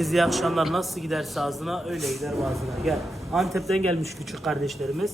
Herkese iyi akşamlar. Nasıl giderse ağzına öyle gider boğazına. Gel. Antep'ten gelmiş küçük kardeşlerimiz.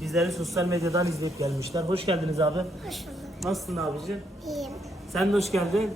Bizleri sosyal medyadan izleyip gelmişler. Hoş geldiniz abi. Hoş bulduk. Nasılsın abicim? İyiyim. Sen de hoş geldin.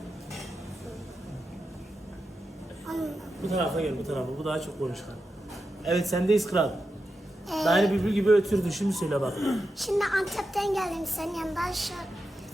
Bu tarafa gel bu tarafa. Bu daha çok konuşkan. Evet sendeyiz kral. Ee, Daha yeni bülbül gibi ötürdü. Şimdi söyle bak. şimdi Antep'ten geldim senin yanından. Şu,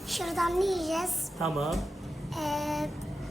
şuradan ne yiyeceğiz? Tamam.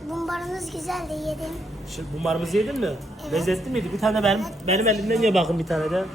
Bumbarınız güzeldi yedim. Şimdi bumarımızı yedin mi? Evet. Lezzetli miydi? Bir tane benim, benim elimden ye bakın bir tane de. Allah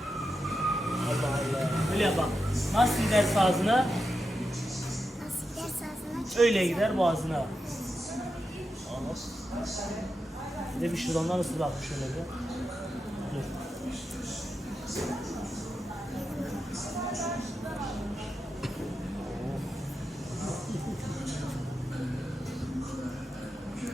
Allah. Öyle bak. Nasıl giderse ağzına Nasıl giderse ağzına öyle gider boğazına. Bir de bir şuradan da nasıl bakmış şöyle bir.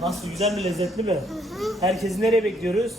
Nasıl güzel mi lezzetli mi? Herkesi nereye bekliyoruz?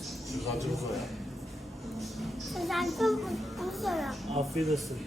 Afiyet olsun.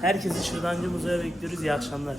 Herkesi Şırdancı Muzay'a bekliyoruz. İyi akşamlar.